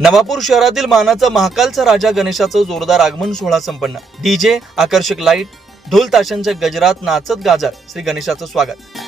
नवापूर शहरातील मानाचा महाकालचा राजा गणेशाचं जोरदार आगमन सोहळा संपन्न. डीजे आकर्षक लाइट ढोल ताशांच्या गजरात नाचत गाजत श्री गणेशाचं स्वागत.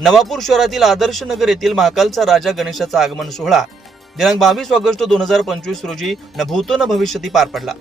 नवापूर शहरातील आदर्श नगर येथील महाकालचा राजा गणेशाचा आगमन सोहळा दिनांक बावीस ऑगस्ट दोन हजार पंचवीस रोजी न भूतो न भविष्यती पार पडला.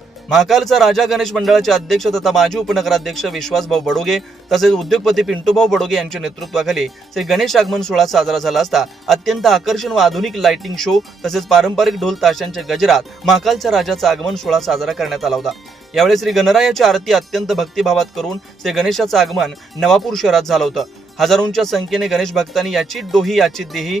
महाकालचा राजा गणेश मंडळाचे अध्यक्ष तथा माजी उपनगराध्यक्ष विश्वासभाऊ बडोगे तसेच उद्योगपती पिंटूभाऊ बडोगे यांच्या नेतृत्वाखाली श्री गणेश आगमन सोहळा साजरा झाला असता अत्यंत आकर्षण व आधुनिक लाइटिंग शो तसेच पारंपरिक ढोल ताशांच्या गजरात महाकालच्या राजाचा आगमन सोहळा साजरा करण्यात आला होता. यावेळी श्री गणरायाची आरती अत्यंत भक्तिभावात करून श्री गणेशाचं आगमन नवापूर शहरात झालं होतं. हजारोंच्या संख्येने गणेश भक्तांनी याची डोही याची देही.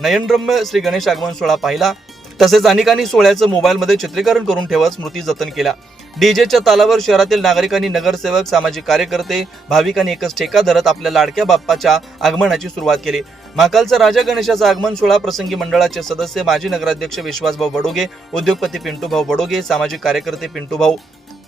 नयनरम्य श्री गणेश आगमन सोहळा पाहिला. तसेच अनेकांनी सोहळ्याचं मोबाईलमध्ये चित्रीकरण करून ठेवत स्मृती जतन केला डीजेच्या तालावर शहरातील नागरिकांनी नगरसेवक सामाजिक कार्यकर्ते भाविकांनी एकच ठेका धरत आपल्या लाडक्या बाप्पाच्या आगमनाची सुरुवात केली. महाकालचा राजा गणेशाचा आगमन सोहळा प्रसंगी मंडळाचे सदस्य माजी नगराध्यक्ष विश्वासभाऊ बडोगे उद्योगपती पिंटूभाऊ बडोगे सामाजिक कार्यकर्ते पिंटूभाऊ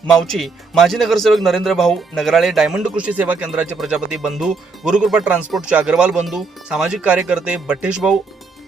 मावची माजी नगरसेवक नरेंद्र भाऊ नगराळे डायमंड कृषी सेवा केंद्राचे प्रजापती बंधू गुरुकृपा ट्रान्सपोर्टचे अग्रवाल बंधू सामाजिक कार्यकर्ते बट्टेश भाऊ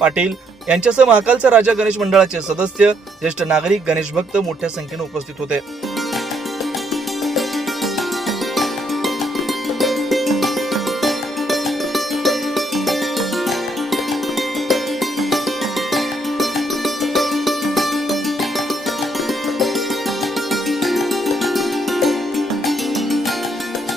पाटील यांच्यासह महाकालचा राजा गणेश मंडळाचे सदस्य ज्येष्ठ नागरिक गणेश भक्त मोठ्या संख्येने उपस्थित होते.